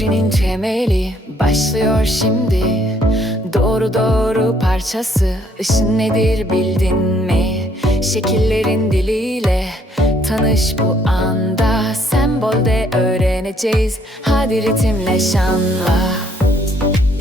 Sevginin temeli başlıyor şimdi Doğru doğru parçası ışın nedir bildin mi? Şekillerin diliyle tanış bu anda Sembolde öğreneceğiz hadi ritimle şanla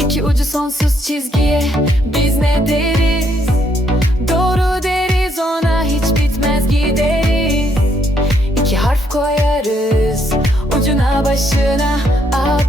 İki ucu sonsuz çizgiye biz ne deriz?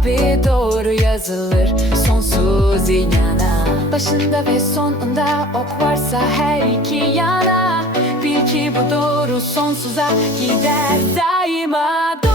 Abi doğru yazılır sonsuz yana Başında ve sonunda ok varsa her iki yana. Bil ki bu doğru sonsuza gider daima. doğru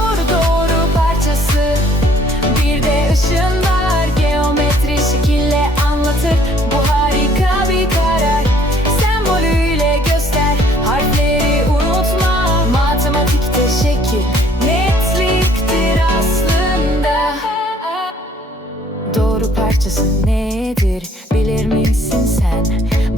parçası nedir? Bilir misin sen?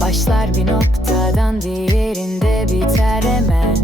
Başlar bir noktadan diğerinde biter hemen.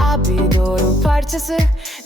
Abi doğru parçası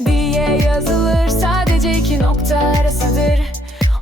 diye yazılır. Sadece iki nokta arasıdır.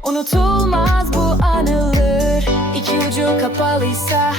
Unutulmaz bu anılır. İki ucu kapalıysa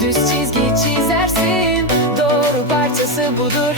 düz çizgi çizersin. Doğru parçası budur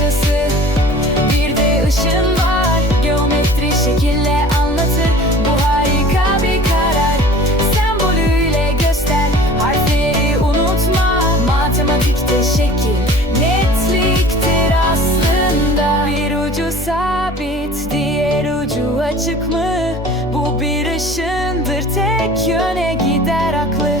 açık mı? Bu bir ışındır Tek yöne gider aklı.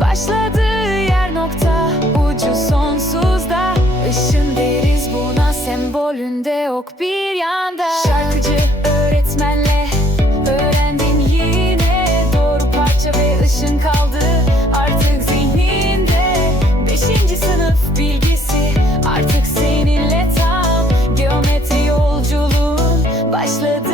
Başladığı yer nokta Ucu sonsuzda. Işın deriz buna sembolünde ok bir yanda. Şarkıcı